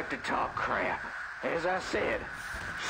like to talk crap. As I said,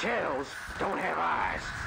shells don't have eyes.